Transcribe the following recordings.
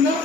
సంఘంలో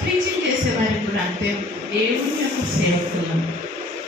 ప్రీచింగ్ చేసేవారికి కూడా అంతే. దేవుని యొక్క సేవకులం.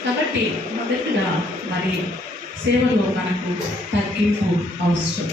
కాబట్టి మొదటగా మరి సేవలో మనకు తగ్గింపు అవసరం.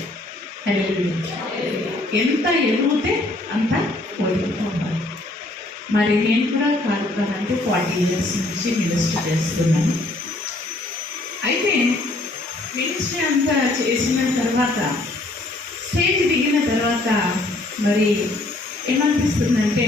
ఎంత ఎదిగితే అంత కోరుకోవాలి మరి నేను కూడా కాదు ఫార్టీ ఇయర్స్ నుంచి మినిస్టర్ చేస్తున్నాను. అయితే మినిస్ట్రీ అంతా చేసిన తర్వాత స్టేజ్ దిగిన తర్వాత మరి ఏమనిపిస్తుందంటే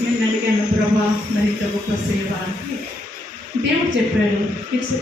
నేను అడిగాను ప్రభా మరి ఇంత గొప్ప సేవ అంటే దేవుడు చెప్పాడు ఇట్స్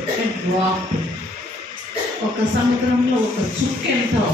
వాక్ ఒక సముద్రంలో ఒక చుక్క ఎంతో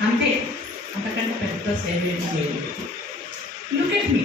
అంతే అంతకంటే పెద్ద సేవ ఏం లేదు. లుక్ ఎట్ మీ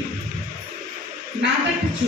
నా తట్టు చూ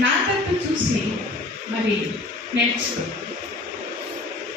నా తట్టు చూసి మరి నేర్చుకో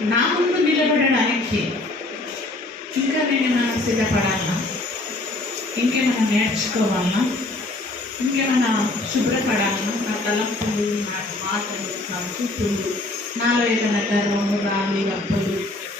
నా ముందు నిలబడడానికి ఇంకా నేను ఏమైనా సిద్ధపడాలా ఇంకేమైనా నేర్చుకోవాలా ఇంకేమైనా శుభ్రపడాలా నా తలంపులు నా మాటలు నా చూపులు నాలో ఏదైనా గర్వము గాలి అప్పులు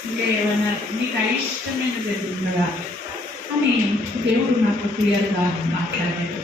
ఇంకా ఏమైనా నీకు అయిష్టమైనది ఉన్నదా? అని దేవుడు నాకు క్లియర్గా మాట్లాడాడు.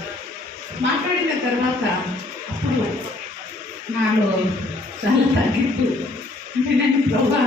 మాట్లాడిన తర్వాత అప్పుడు నాలో చాలా తగ్గింపు. అంటే నేను ప్రభా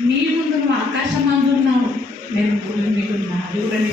నీ ముందు నువ్వు ఆకాశం అందున్నావు నేను భూమి మీద ఉన్నా అది కూడా నీ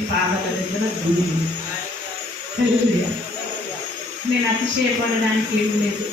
నేను అతిశయపడడానికి ఏమీ లేదు.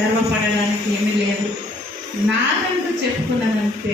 గర్వపడడానికి ఏమీ లేదు. నాదంటూ చెప్పుకున్నదంటే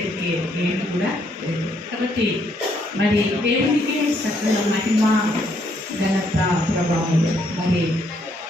ఏమి కూడా లేదు. కాబట్టి మరి దేవునికి సకల మహిమ ఘనత ప్రభావం మరి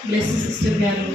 బ్లెస్ సిస్టర్ గారు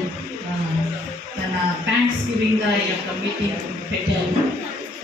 తన థ్యాంక్స్ గివింగ్గా ఈ యొక్క మీటింగ్ పెట్టారు.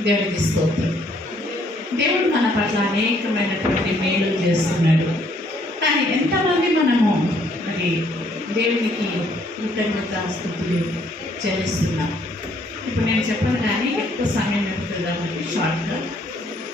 దేవుడికి స్తోత్రం. దేవుడు మన పట్ల అనేకమైనటువంటి మేలు చేస్తున్నాడు. కానీ ఎంతమంది మనము మరి దేవునికి కృతజ్ఞత స్థుతులు చెల్లిస్తున్నాం. ఇప్పుడు నేను చెప్పను కానీ ఎక్కువ సమయం పెడుతుందామని షార్ట్గా.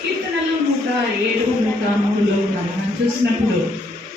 కీర్తనలు నూట ఏడు నూట మూడులో ఉన్నాం. మనం చూసినప్పుడు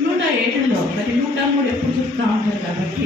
నూట ఏడులో మరి నూట మూడు ఎప్పుడు చూస్తూ ఉంటారు కాబట్టి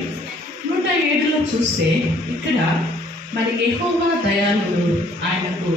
నూట ఏడులో చూస్తే ఇక్కడ మరి ఎక్కువగా దయాలు ఆయనకు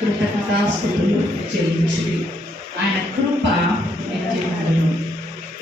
కృతజ్ఞతాస్తుతులు చెల్లించి ఆయన కృప నిత్యములను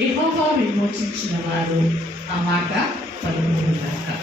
ఎక్కువగా విమోచించిన వారు ఆ మాట పలుకుంటాక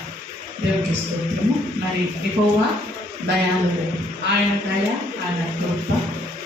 దేవుడి స్తోత్రము. మరి ఎక్కువగా దయాలు ఆయన దయ ఆయన కృప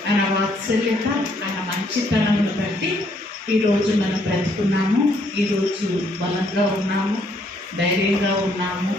ఆయన వాత్సల్యత ఆయన మంచితనమును బట్టి ఈరోజు మనం బ్రతుకున్నాము. ఈరోజు బలంగా ఉన్నాము. ధైర్యంగా ఉన్నాము.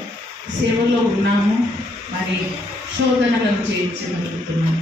సేవలో ఉన్నాము. మరి శోధనలను చేయించగలుగుతున్నాం.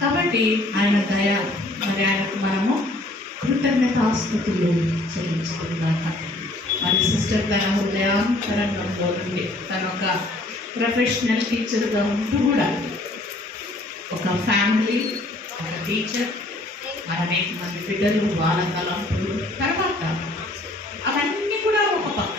కాబట్టి ఆయన దయ మరి ఆయనకు మనము కృతజ్ఞత కృతజ్ఞతాస్తుతులు చెల్లించుకుందాక మరి సిస్టర్ తన హృదయాంతరంగంలో నుండి తన ఒక ప్రొఫెషనల్ టీచర్గా ఉంటూ కూడా ఒక ఫ్యామిలీ ఒక టీచర్ మరి అనేక మంది బిడ్డలు వాళ్ళ తలంపులు తర్వాత అవన్నీ కూడా ఒక పక్క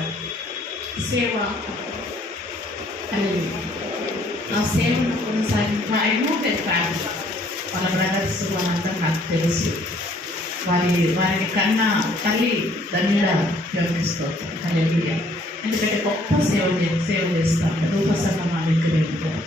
సేవ అనేది సేవను కొనసాగించిన ఐ నో దర్ ఫ్యామిలీ వాళ్ళ బ్రదర్స్ వాళ్ళంతా నాకు తెలుసు. వారి వారిని కన్నా తల్లి ధన్యుల యోగిస్తోంది తల్లి ఎందుకంటే గొప్ప సేవ సేవ చేస్తాం. రూపసన్న మా దగ్గర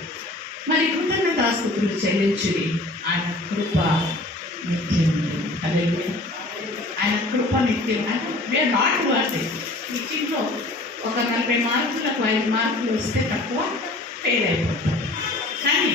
మరి కృతజ్ఞత ఆసుపత్రులు చెల్లించి ఆయన కృప నిత్యం అదే ఆయన కృప నిత్యం. వేరే నాట్ వాటి నిత్యంలో ఒక నలభై మార్కులకు ఐదు మార్కులు వస్తే తక్కువ ఫెయిల్ అయిపోతాం. కానీ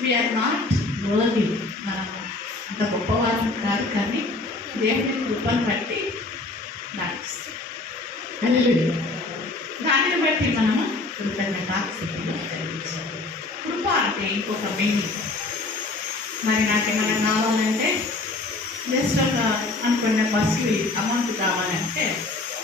వీఆర్ నాట్ వర్ది మనం అంత గొప్పవారం కాదు కానీ దేవుని కృపను బట్టి నాకు హల్లెలూయా. దానిని బట్టి మనము కృతజ్ఞత కృప అంటే ఇంకొక మీనింగ్ మరి నాకేమైనా కావాలంటే జస్ట్ ఒక అనుకున్న బస్కి అమౌంట్ కావాలంటే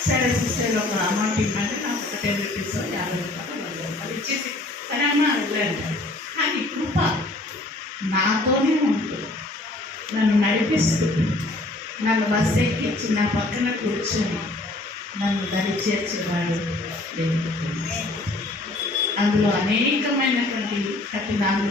సరే సిస్టర్ ఒక అమౌంట్ నడిపిస్తూ నన్ను బస్ ఎక్కించి నా పక్కన కూర్చొని నన్ను దరి చేర్చేవాడు దేవుడు. అందులో అనేకమైనటువంటి కఠినాలు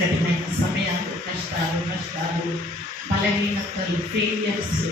కఠినమైన సమయాలు కష్టాలు నష్టాలు బలహీనతలు ఫెయిలియర్స్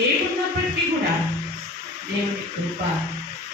ఏమున్నప్పటికీ కూడా దేవుని కృప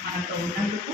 మనతో ఉన్నందుకు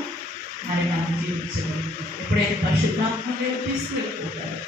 మరి మనం జీవించగలుగుతాం. ఎప్పుడైతే పరిశుద్ధాత్మ దేవుడు తీసుకెళ్ళిపోతారు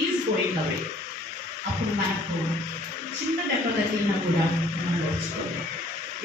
ఈజ్ గోయింగ్ అవే అప్పుడు మనకు చిన్న దెబ్బ తగిలినా కూడా మనం ఓర్చుకోవాలి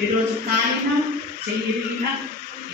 ఈరోజు కాలిన చెయ్యిన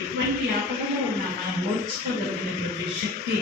ఎటువంటి ఆపదలో ఉన్నా మనం ఓర్చుకోగలిగినటువంటి శక్తి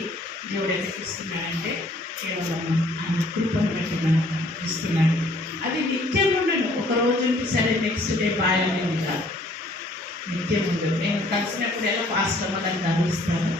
దేవుడు ఎందుకు ఇస్తున్నాడంటే కేవలం ఆయన కృపను బట్టి మనం ఇస్తున్నాడు అది నిత్యం ఉండదు ఒక రోజు సరే నెక్స్ట్ డే బాయ్ అనేది కాదు నిత్యం ఉండదు నేను కలిసినప్పుడు ఎలా పాస్టర్ వాళ్ళని గమనిస్తాను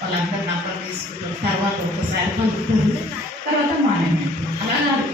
వాళ్ళందరూ నంబర్ తీసుకుంటారు. తర్వాత ఒకసారి కలుపుతారు తర్వాత మానేమంటారు అలా కాదు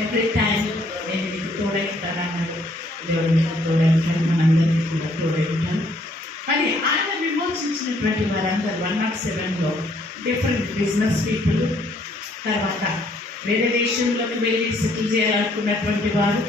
ఎవ్రీ టైం నేను మీకు తోడై అన్నాడు దేవుడు నీకు మనందరికీ కూడా తోడైస్తాను కానీ ఆయన విమర్శించినటువంటి వారందరూ వన్ నాట్ సెవెన్లో డిఫరెంట్ బిజినెస్ పీపుల్ తర్వాత వేరే దేశంలోకి వెళ్ళి సెటిల్ చేయాలనుకున్నటువంటి వారు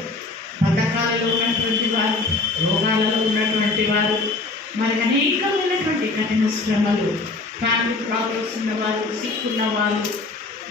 పథకాలలో ఉన్నటువంటి వారు రోగాలలో ఉన్నటువంటి వారు మరి అనేకమైనటువంటి కఠిన శ్రమలు ఫ్యామిలీ ప్రాబ్లమ్స్ ఉన్నవారు సిక్ ఉన్నవారు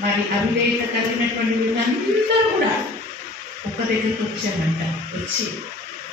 మరి అవివేక కలిగినటువంటి వీళ్ళందరూ కూడా ఒక దగ్గరికి వచ్చామంట వచ్చి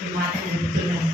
ఈ మాట చెబుతున్నాను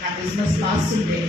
నా బిజినెస్ లాస్ ఉండే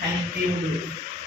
కానీ దేవుడు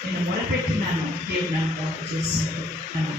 నేను మొరపెట్టినాను. దేవుడు నాకు తప్పు చేశాడు. నన్ను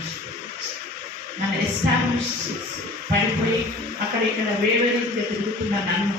నన్ను ఎస్టాబ్లిష్ చేసి పడిపోయి అక్కడ ఇక్కడ వేరే తిరుగుతున్న నన్ను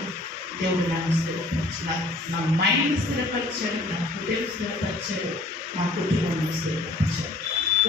దేవుడు నన్ను స్థిరపరిచాడు నా మైండ్ స్థిరపరిచాడు నా హృదయం స్థిరపరిచాడు నా కుటుంబాన్ని స్థిరపరిచాడు.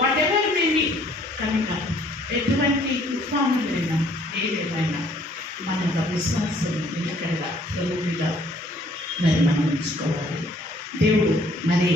వాట్ ఎవర్ మేబీ కనుక ఎటువంటి తుఫానులైనా ఏదేమైనా మన యొక్క విశ్వాసం నిలకడగా తెలుగుగా మరి మనం ఉంచుకోవాలి. దేవుడు మరి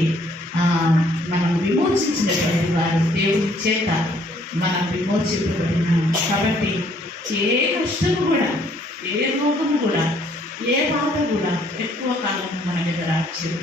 మనం విమోచించినటువంటి వారు దేవుడి చేత మనం విమోచింపబడినాం కాబట్టి ఏ కష్టము కూడా ఏ రోగము కూడా ఏ బాధ కూడా ఎక్కువ కాలం మన మీద రాజ్యం